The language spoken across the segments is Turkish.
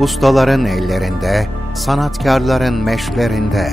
ustaların ellerinde, sanatkarların meşklerinde.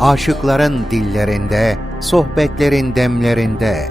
Aşıkların dillerinde, sohbetlerin demlerinde.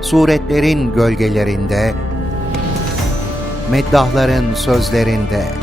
Suretlerin gölgelerinde, meddahların sözlerinde.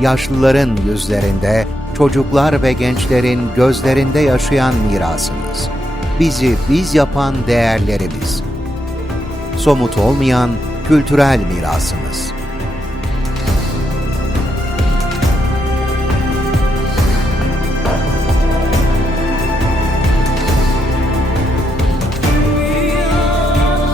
Yaşlıların yüzlerinde, çocuklar ve gençlerin gözlerinde yaşayan mirasımız. Bizi biz yapan değerlerimiz. Somut olmayan kültürel mirasımız.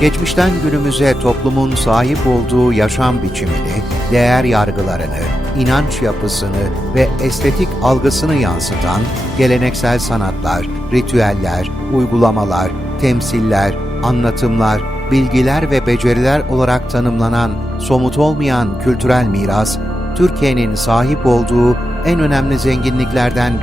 Geçmişten günümüze toplumun sahip olduğu yaşam biçimini, değer yargılarını, inanç yapısını ve estetik algısını yansıtan geleneksel sanatlar, ritüeller, uygulamalar, temsiller, anlatımlar, bilgiler ve beceriler olarak tanımlanan somut olmayan kültürel miras, Türkiye'nin sahip olduğu en önemli zenginliklerden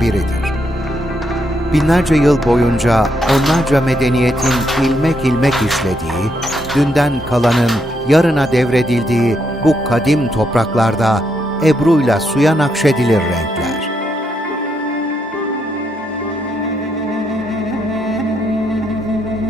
biridir binlerce yıl boyunca onlarca medeniyetin ilmek ilmek işlediği, dünden kalanın yarına devredildiği bu kadim topraklarda ebruyla suya nakşedilir renkler.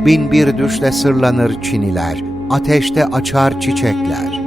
Bin bir düşle sırlanır çiniler, ateşte açar çiçekler.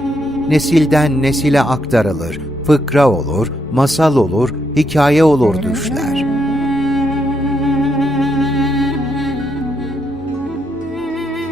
Nesilden nesile aktarılır, fıkra olur, masal olur, hikaye olur düşler.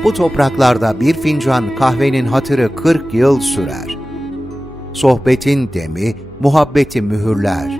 Bu topraklarda bir fincan kahvenin hatırı 40 yıl sürer. Sohbetin demi, muhabbeti mühürler.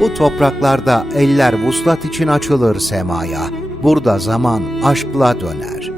Bu topraklarda eller vuslat için açılır semaya. Burada zaman aşkla döner.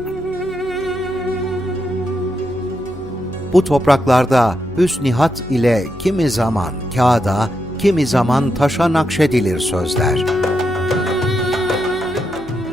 Bu topraklarda hüsnihat ile kimi zaman kağıda, kimi zaman taşa nakşedilir sözler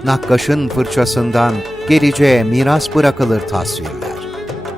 nakkaşın fırçasından geleceğe miras bırakılır tasvirler.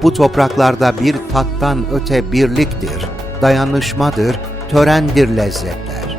Bu topraklarda bir tattan öte birliktir, dayanışmadır, törendir lezzetler.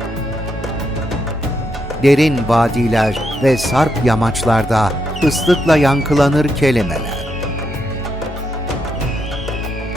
Derin vadiler ve sarp yamaçlarda ıslıkla yankılanır kelimeler.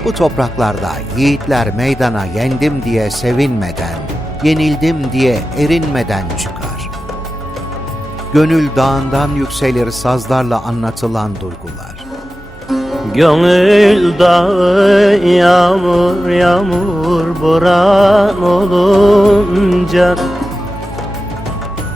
Bu topraklarda yiğitler meydana yendim diye sevinmeden, yenildim diye erinmeden çıkar gönül dağından yükselir sazlarla anlatılan duygular. Gönül dağı yağmur yağmur boran olunca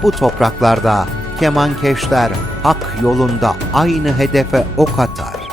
Bu topraklarda kemankeşler hak yolunda aynı hedefe ok atar.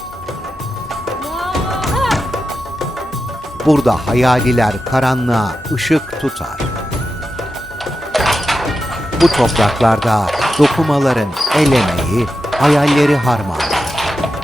Burada hayaliler karanlığa ışık tutar. Bu topraklarda dokumaların el emeği, hayalleri harmanlar.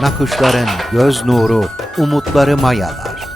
Nakışların göz nuru, umutları mayalar.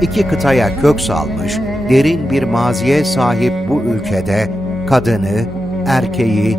İki kıtaya kök salmış, derin bir maziye sahip bu ülkede kadını, erkeği,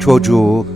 çocuğu,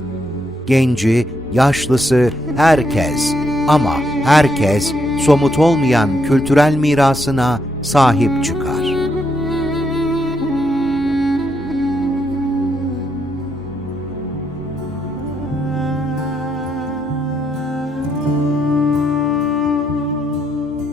genci, yaşlısı, herkes ama herkes somut olmayan kültürel mirasına sahip çıkar.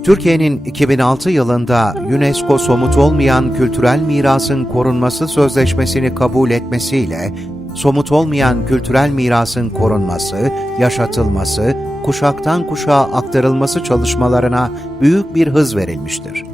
Türkiye'nin 2006 yılında UNESCO somut olmayan kültürel mirasın korunması sözleşmesini kabul etmesiyle somut olmayan kültürel mirasın korunması, yaşatılması, kuşaktan kuşağa aktarılması çalışmalarına büyük bir hız verilmiştir.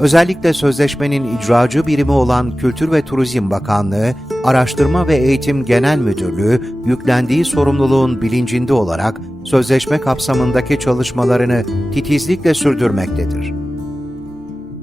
Özellikle sözleşmenin icracı birimi olan Kültür ve Turizm Bakanlığı, Araştırma ve Eğitim Genel Müdürlüğü yüklendiği sorumluluğun bilincinde olarak sözleşme kapsamındaki çalışmalarını titizlikle sürdürmektedir.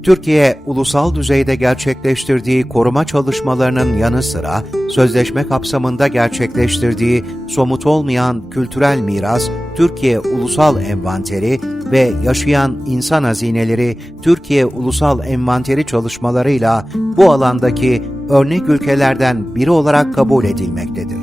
Türkiye, ulusal düzeyde gerçekleştirdiği koruma çalışmalarının yanı sıra, sözleşme kapsamında gerçekleştirdiği somut olmayan kültürel miras, Türkiye Ulusal Envanteri ve yaşayan insan hazineleri Türkiye Ulusal Envanteri çalışmalarıyla bu alandaki örnek ülkelerden biri olarak kabul edilmektedir.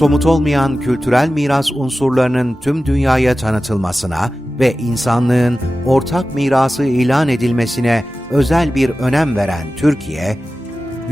Somut olmayan kültürel miras unsurlarının tüm dünyaya tanıtılmasına ve insanlığın ortak mirası ilan edilmesine özel bir önem veren Türkiye,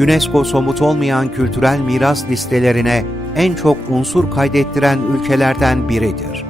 UNESCO somut olmayan kültürel miras listelerine en çok unsur kaydettiren ülkelerden biridir.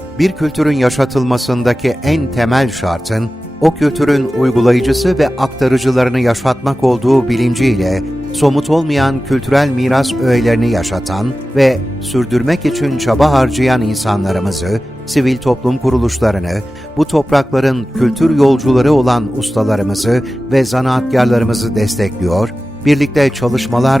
Bir kültürün yaşatılmasındaki en temel şartın, o kültürün uygulayıcısı ve aktarıcılarını yaşatmak olduğu bilinciyle, somut olmayan kültürel miras öğelerini yaşatan ve sürdürmek için çaba harcayan insanlarımızı, sivil toplum kuruluşlarını, bu toprakların kültür yolcuları olan ustalarımızı ve zanaatkarlarımızı destekliyor, birlikte çalışmalar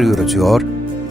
yürütüyor,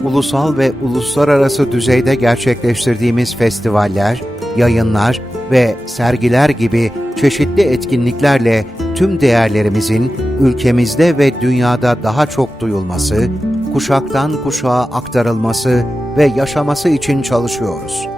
ulusal ve uluslararası düzeyde gerçekleştirdiğimiz festivaller, yayınlar ve sergiler gibi çeşitli etkinliklerle tüm değerlerimizin ülkemizde ve dünyada daha çok duyulması, kuşaktan kuşağa aktarılması ve yaşaması için çalışıyoruz.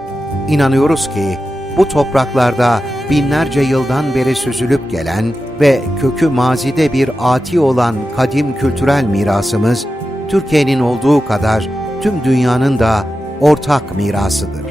İnanıyoruz ki bu topraklarda binlerce yıldan beri süzülüp gelen ve kökü mazide bir ati olan kadim kültürel mirasımız, Türkiye'nin olduğu kadar tüm dünyanın da ortak mirasıdır.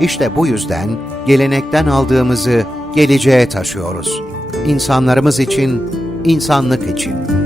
İşte bu yüzden gelenekten aldığımızı geleceğe taşıyoruz. İnsanlarımız için, insanlık için.